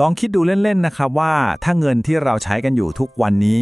ลองคิดดูเล่นๆนะครับว่าถ้าเงินที่เราใช้กันอยู่ทุกวันนี้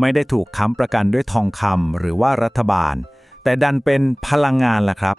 ไม่ได้ถูกค้ำประกันด้วยทองคำหรือว่ารัฐบาล แต่ดันเป็นพลังงานล่ะครับ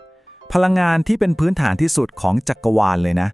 พลังงานที่เป็นพื้นฐานที่สุดของจักรวาลเลยนะ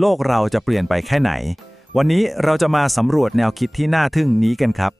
โลกเราจะเปลี่ยนไปแค่ไหน วันนี้เราจะมาสำรวจแนวคิดที่น่าทึ่งนี้กันครับ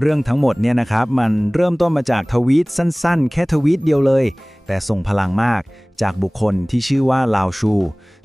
เรื่องทั้งหมดเนี่ยนะครับมันเริ่มต้นมาจากทวีตสั้นๆ แค่ทวีตเดียวเลย แต่ส่งพลังมากจากบุคคลที่ชื่อว่าลาวชู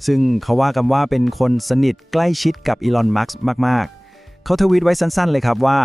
ซึ่งเขาว่ากันว่าเป็นคนสนิทใกล้ชิดกับอีลอนมัสก์มากๆ เขาทวีตไว้สั้นๆ เลยครับว่า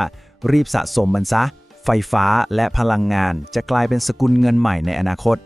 รีบสะสมมันซะ ไฟฟ้าและพลังงานจะกลายเป็นสกุลเงินใหม่ในอนาคต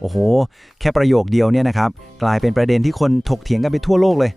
โอ้โห แค่ประโยคเดียวเนี่ยนะครับกลายเป็นประเด็นที่คนถกเถียงกันไปทั่วโลกเลย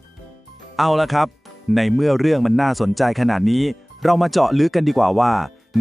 เอาละครับ ในเมื่อเรื่องมันน่าสนใจขนาดนี้ เรามาเจาะลึกกันดีกว่าว่า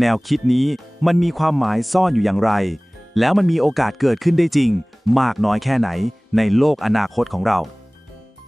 แนวคิดนี้มันมีความหมายซ่อนอยู่อย่างไร แล้วมันมีโอกาสเกิดขึ้นได้จริง มากน้อยแค่ไหน ในโลกอนาคตของเรา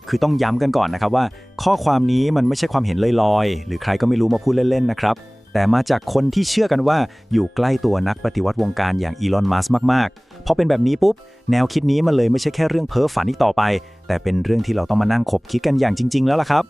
คือต้องย้ำกันก่อนนะครับว่า ข้อความนี้มันไม่ใช่ความเห็นลอยๆ หรือใครก็ไม่รู้มาพูดเล่นๆนะครับแต่มาจากคนที่เชื่อกันว่าอยู่ใกล้ตัวนักปฏิวัติวงการอย่างอีลอนมัสมากๆพอเป็นแบบนี้ปุ๊บ แนวคิดนี้มันเลยไม่ใช่แค่เรื่องเพ้อฝันอีกต่อไป แต่เป็นเรื่องที่เราต้องมานั่งคบคิดกันอย่างจริง ๆ แล้วล่ะครับ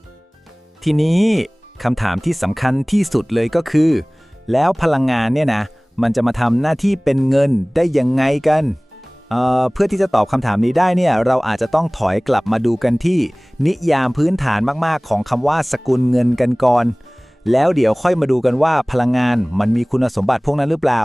ทีนี้ คำถามที่สำคัญที่สุดเลยก็คือ แล้วพลังงานเนี่ยนะ มันจะมาทำหน้าที่เป็นเงินได้ยังไงกันเเพื่อที่จะตอบคำถามนี้ได้เนี่ย เราอาจจะต้องถอยกลับมาดูกันที่ นิยามพื้นฐานมาก ๆ ของคำว่าสกุลเงินกันก่อน แล้วเดี๋ยวค่อยมาดูกันว่าพลังงานมันมีคุณสมบัติพวกนั้นหรือเปล่า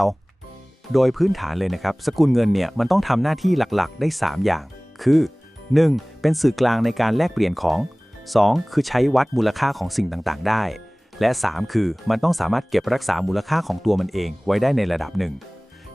โดยพื้นฐานเลยนะครับ สกุลเงินเนี่ยมันต้องทำหน้าที่หลักๆ ได้ 3 อย่าง คือ 1. เป็นสื่อกลางในการแลกเปลี่ยนของ 2. คือใช้วัดมูลค่าของสิ่งต่างๆ ได้ และ 3 คือมันต้องสามารถเก็บรักษามูลค่าของตัวมันเองไว้ได้ในระดับหนึ่ง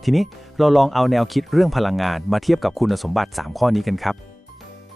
ทีนี้เราลองเอาแนวคิดเรื่องพลังงานมาเทียบกับคุณสมบัติ 3 ข้อนี้กันครับ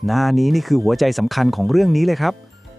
หน้านี้นี่คือหัวใจสำคัญของเรื่องนี้เลยครับ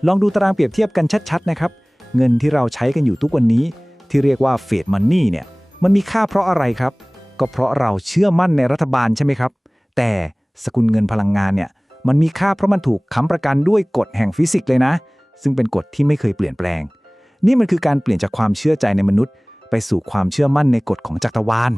ลองดูตารางเปรียบเทียบกันชัดๆนะครับ เงินที่เราใช้กันอยู่ทุกวันนี้ ที่เรียกว่าเฟดมันนี่เนี่ย มันมีค่าเพราะอะไรครับ ก็เพราะเราเชื่อมั่นในรัฐบาลใช่ไหมครับ แต่สกุลเงินพลังงานเนี่ย มันมีค่าเพราะมันถูกค้ำประกันด้วยกฎแห่งฟิสิกส์เลยนะ ซึ่งเป็นกฎที่ไม่เคยเปลี่ยนแปลง นี่มันคือการเปลี่ยนจากความเชื่อใจในมนุษย์ ไปสู่ความเชื่อมั่นในกฎของจักรวาล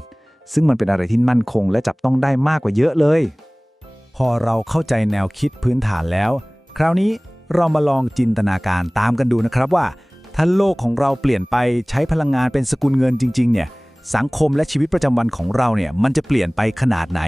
ซึ่งมันเป็นอะไรที่มั่นคง และจับต้องได้มากกว่าเยอะเลย พอเราเข้าใจแนวคิดพื้นฐานแล้ว คราวนี้เรามาลองจินตนาการตามกันดูนะครับว่าถ้าโลกของเราเปลี่ยนไปใช้พลังงานเป็นสกุลเงินจริง ๆ เนี่ย สังคมและชีวิตประจำวันของเราเนี่ย มันจะเปลี่ยนไปขนาดไหน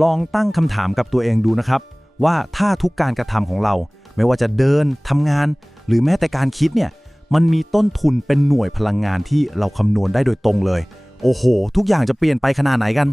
ลองตั้งคำถามกับตัวเองดูนะครับ ว่าถ้าทุกการกระทำของเรา ไม่ว่าจะเดินทำงาน หรือแม้แต่การคิดเนี่ยมันมีต้นทุนเป็นหน่วยพลังงานที่เราคำนวณได้โดยตรงเลย โอ้โห ทุกอย่างจะเปลี่ยนไปขนาดไหนกัน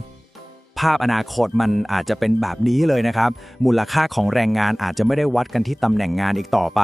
ภาพอนาคตมันอาจจะเป็นแบบนี้เลยนะครับ มูลค่าของแรงงานอาจจะไม่ได้วัดกันที่ตำแหน่งงานอีกต่อไป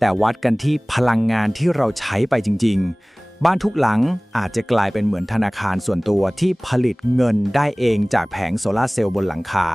แต่วัดกันที่พลังงานที่เราใช้ไปจริง ๆ บ้านทุกหลังอาจจะกลายเป็นเหมือนธนาคารส่วนตัวที่ผลิตเงินได้เองจากแผงโซลาเซลล์บนหลังคา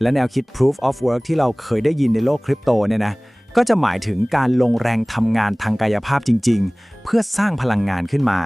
และแนวคิด proof of work ที่เราเคยได้ยินในโลกคริปโตเนี่ยนะก็จะหมายถึงการลงแรงทำงานทางกายภาพจริง ๆ เพื่อสร้างพลังงานขึ้นมา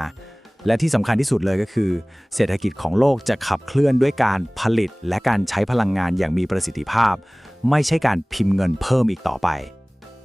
และที่สำคัญที่สุดเลยก็คือ เศรษฐกิจของโลกจะขับเคลื่อนด้วยการผลิต และการใช้พลังงานอย่างมีประสิทธิภาพ ไม่ใช่การพิมพ์เงินเพิ่มอีกต่อไป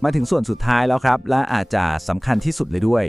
มาถึงส่วนสุดท้ายแล้วครับ และอาจจะสำคัญที่สุดเลยด้วย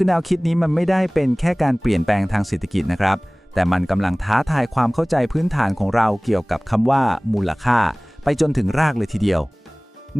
คือแนวคิดนี้มันไม่ได้เป็นแค่การเปลี่ยนแปลงทางเศรษฐกิจนะครับ แต่มันกำลังท้าทายความเข้าใจพื้นฐานของเราเกี่ยวกับคำว่า มูลค่า ไปจนถึงรากเลยทีเดียว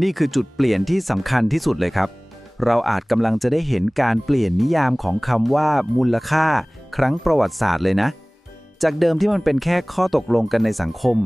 นี่คือจุดเปลี่ยนที่สำคัญที่สุดเลยครับ เราอาจกำลังจะได้เห็นการเปลี่ยนนิยามของคำว่า มูลค่า ครั้งประวัติศาสตร์เลยนะ จากเดิมที่มันเป็นแค่ข้อตกลงกันในสังคม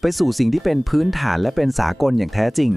ไปสู่สิ่งที่เป็นพื้นฐานและเป็นสากลอย่างแท้จริง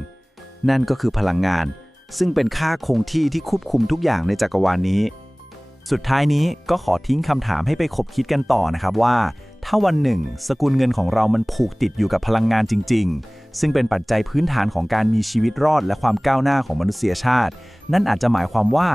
นั่นก็คือพลังงาน ซึ่งเป็นค่าคงที่ที่ควบคุมทุกอย่างในจักรวาลนี้ สุดท้ายนี้ก็ขอทิ้งคำถามให้ไปคบคิดกันต่อนะครับว่า ถ้าวันหนึ่ง สกุลเงินของเรามันผูกติดอยู่กับพลังงานจริง ๆ ซึ่งเป็นปัจจัยพื้นฐานของการมีชีวิตรอดและความก้าวหน้าของมนุษยชาติ นั่นอาจจะหมายความว่า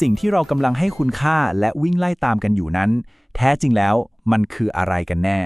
สิ่งที่เรากำลังให้คุณค่าและวิ่งไล่ตามกันอยู่นั้น แท้จริงแล้วมันคืออะไรกันแน่